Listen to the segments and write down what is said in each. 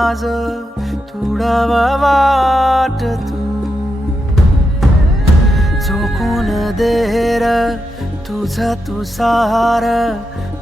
माझ तुडावा वाट तू. झोकून देर तुझ तू सार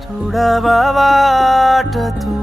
तुडावा वाट तू.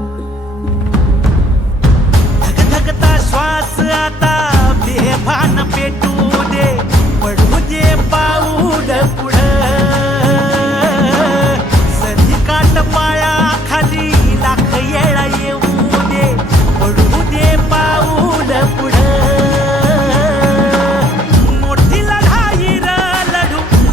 धक धकता श्वास आता बेभान पेटू.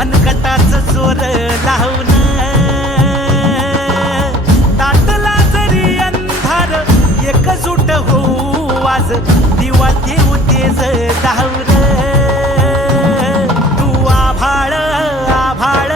मनगटाच जोर लावून ताटला जरी अंधार एकजूट होऊ आज. दिवा देऊ तेज धावर तू आभाळ आभाळ.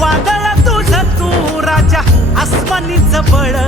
वादळ तुझ तू राजा. आसमानीच बळ.